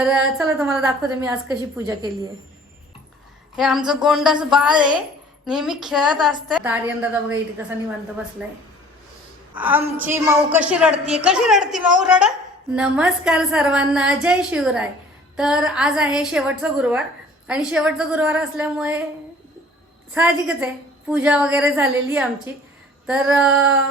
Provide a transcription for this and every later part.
तर चला तुम्हाला दाखवते मी आज कशी पूजा केली आहे. हे आमचं गोंडाच बाळ आहे. नेहमी खेळत असते. दारियन दादा बघा इथे कसा निवांत बसलाय. आमची माऊ कशी रडती कशी रडती माऊ? रड. नमस्कार सर्वांना जय शिवराय. तर आज आहे शेवटचा गुरुवार आणि शेवटचा गुरुवार असल्यामुळे साहजिकच आहे. पूजा वगैरे झालेली आहे आमची. तर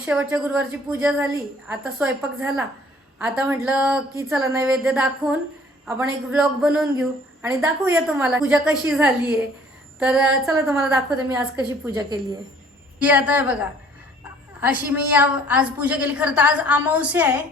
शेवटच्या गुरुवारची पूजा झाली. आता स्वयंपाक झाला. आता म्हटलं की चला नैवेद्य दाखवून आपण एक व्लॉग बनवून घेऊ आणि दाखवूया तुम्हाला पूजा कशी झाली आहे तर चला तुम्हाला दाखवते मी आज कशी पूजा केली आहे ही आता आहे बघा. अशी मी या आज पूजा केली. खरं तर आज अमावस्या आहे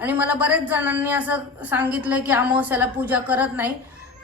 आणि मला बरेच जणांनी असं सांगितलं की अमावस्याला पूजा करत नाही.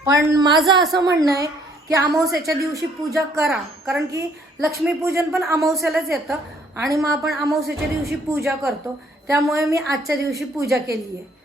पण माझं असं म्हणणं आहे की अमावस्याच्या दिवशी पूजा करा. कारण की लक्ष्मीपूजन पण अमावस्यालाच येतं आणि मग आपण अमावस्याच्या दिवशी पूजा करतो. त्यामुळे मी आजच्या दिवशी पूजा केली आहे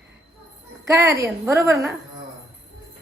काय आर्यन? बरोबर ना?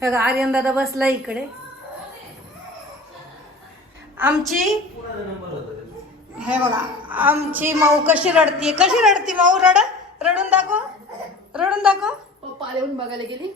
हे बघा, आर्यन दादा बसला इकडे. आमची हे बघा आमची माऊ कशी रडतीये? कशी रडती माऊ? रड रडून दाखव. रडून दाखव. पप्पा आले म्हणून बघायला गेली.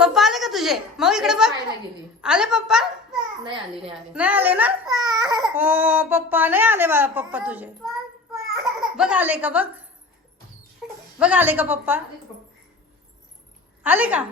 पप्पा आले का तुझे? माऊ इकडे बघ. आले पप्पा? नाही आली नाही आली. नाही आले ना? हो पप्पा नाही आले बा पप्पा तुझे. बघ आले का बघ? बघ आले का पप्पा? आले का?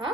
हा?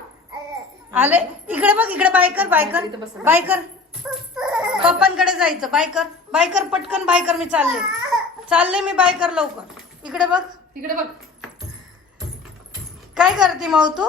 आले. इकडे बघ इकडे बायकर बायकर. बायकर पप्पांकडे जायचं. बायकर बायकर पटकन बायकर मी चालले. चालले मी बायकर लवकर. इकडे बघ. तिकडे बघ. काय करते माऊ तू?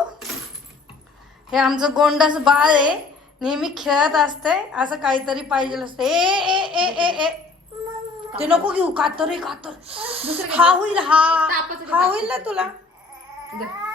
हे आमचं गोंडाच बाळ आहे. नेहमी खेळत असते असं काहीतरी पाहिजे असते ए ए ए ए ए. ते नको घेऊ. कातर कातर. दुसरं हा होईल हा. हा होईल ना तुला?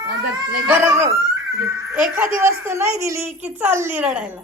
बरं एखादी वस्तू नाही दिली की चालली रडायला.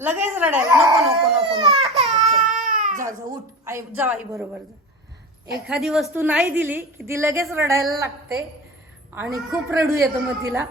लगेच रडायला. नको नको नको नको. जा जा उठ. आई जा आई बरोबर जा. एखादी वस्तू नाही दिली की ती लगेच रडायला लागते आणि खूप रडू येतं मग तिला.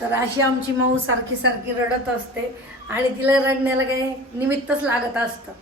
तर अशी आमची माऊ सारखी सारखी रडत असते आणि तिला रडण्याला काही निमित्तच लागत असतं.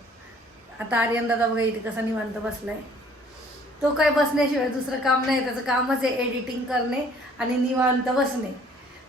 आता आर्यन दादा बघा इथे कसा निवांत बसलाय. तो काय बसण्याशिवाय दुसरं काम नाही त्याचं कामच आहे एडिटिंग करणे आणि निवांत बसणे.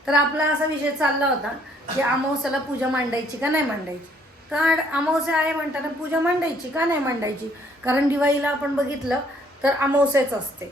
तर आपला असा विषय चालला होता की अमावस्याला पूजा मांडायची का नाही मांडायची? तर अमावस्या आहे म्हणताना पूजा मांडायची का नाही मांडायची? कारण दिवाळीला आपण बघितलं तर अमावस्याच असते.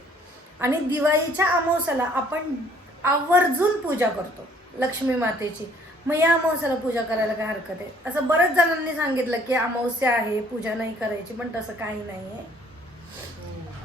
आणि दिवाळीच्या अमावस्याला आपण आवर्जून पूजा करतो लक्ष्मी मातेची. मग या अमावस्याला पूजा करायला काय हरकत आहे? असं बऱ्याच जणांनी सांगितलं की अमावस्या आहे पूजा नाही करायची पण तसं काही नाही आहे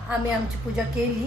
आम्ही आमची पूजा केली.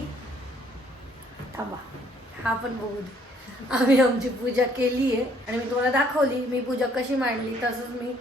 थांबा हा पण बघू दे. आम्ही आमची पूजा केली आहे आणि मी तुम्हाला दाखवली मी पूजा कशी मांडली. तसंच मी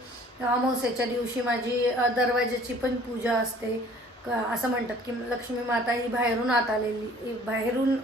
अमावस्याच्या दिवशी माझी दरवाजाची पण पूजा असते. क- असं म्हणतात की लक्ष्मी माता ही बाहेरून आत आलेली बाहेरून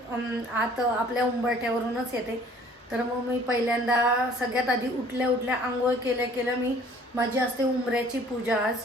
आत आपल्या उंबरठ्यावरूनच येते. तर मग मी पहिल्यांदा सगळ्यात आधी उठल्या उठल्या आंघोळ केल्या केल्या मी माझी असते उंबऱ्याची पूजा आज.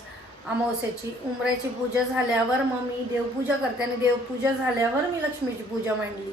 अमावस्याची उंबऱ्याची पूजा झाल्यावर मग मी देवपूजा करते आणि देवपूजा झाल्यावर मी लक्ष्मीची पूजा मांडली.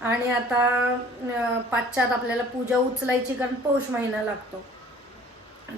आणि आता पाश्चात आपल्याला पूजा उचलायची कारण पौष महिना लागतो.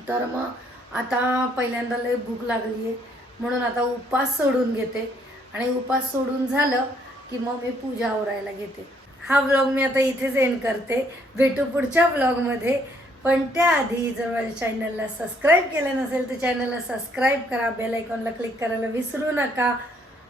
तर मग आता पहिल्यांदा लय भूक लागली आहे. म्हणून आता उपास सोडून घेते. आणि उपास सोडून झालं की मग मी पूजा आवरायला घेते. हा ब्लॉग मी आता इथेच एंड करते. भेटू पुढच्या ब्लॉगमध्ये पण त्याआधी जर माझ्या चॅनलला सबस्क्राईब केलं नसेल तर चॅनलला सबस्क्राईब करा बेल आयकॉनला क्लिक करायला विसरू नका.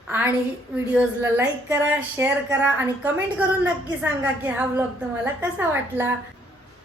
आणि व्हिडिओजला लाईक करा शेअर करा आणि कमेंट करून नक्की सांगा की हा व्लॉग तुम्हाला कसा वाटला.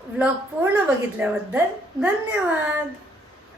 व्लॉग पूर्ण बघितल्याबद्दल धन्यवाद.